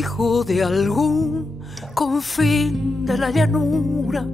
Hijo de algún confín de la llanura,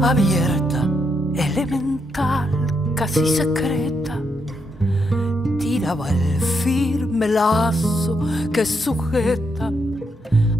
abierta, elemental, casi secreta, tiraba el firme lazo que sujeta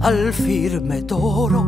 al firme toro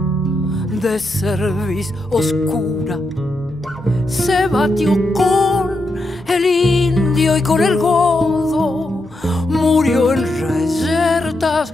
de cerviz oscura. Se batió con el indio y con el godo, murió en reyertas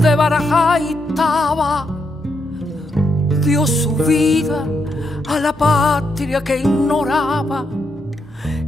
de Baraja y Taba, dio su vida a la patria que ignoraba.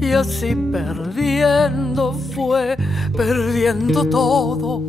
Y así perdiendo fue perdiendo todo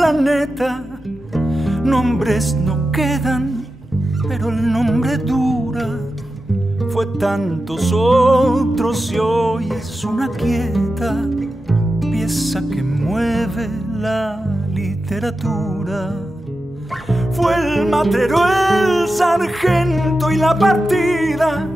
planeta. Nombres no quedan, pero el nombre dura. Fue tantos otros y hoy es una quieta pieza que mueve la literatura. Fue el matero, el sargento y la partida.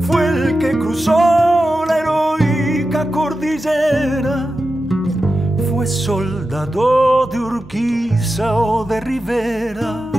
Fue el que cruzó la cordillera fue soldado de Urquiza o de Rivera,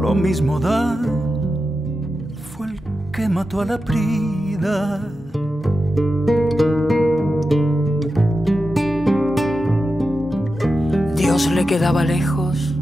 lo mismo da, fue el que mató a la prida. Dios le quedaba lejos,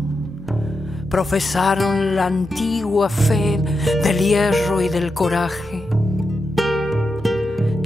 profesaron la antigua fe del hierro y del coraje,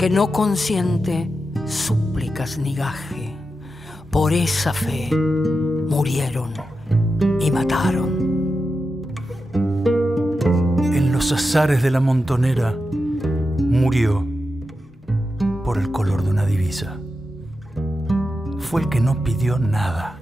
que no consiente súplicas ni gaje por esa fe murieron y mataron. En los azares de la montonera murió por el color de una divisa. Fue el que no pidió nada,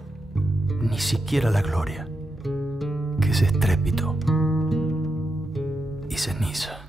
ni siquiera la gloria, que es estrépito y ceniza.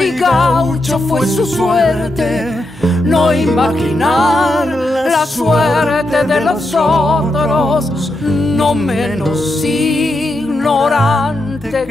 soy gaucho, fue su suerte, no imaginar la suerte de los otros, no menos ignorante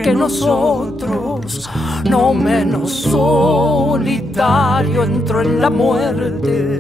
que nosotros, no menos solitario entró en la muerte,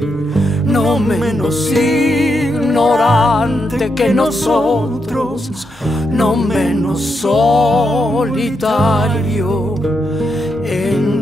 no menos ignorante que nosotros, no menos solitario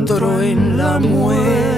en la muerte.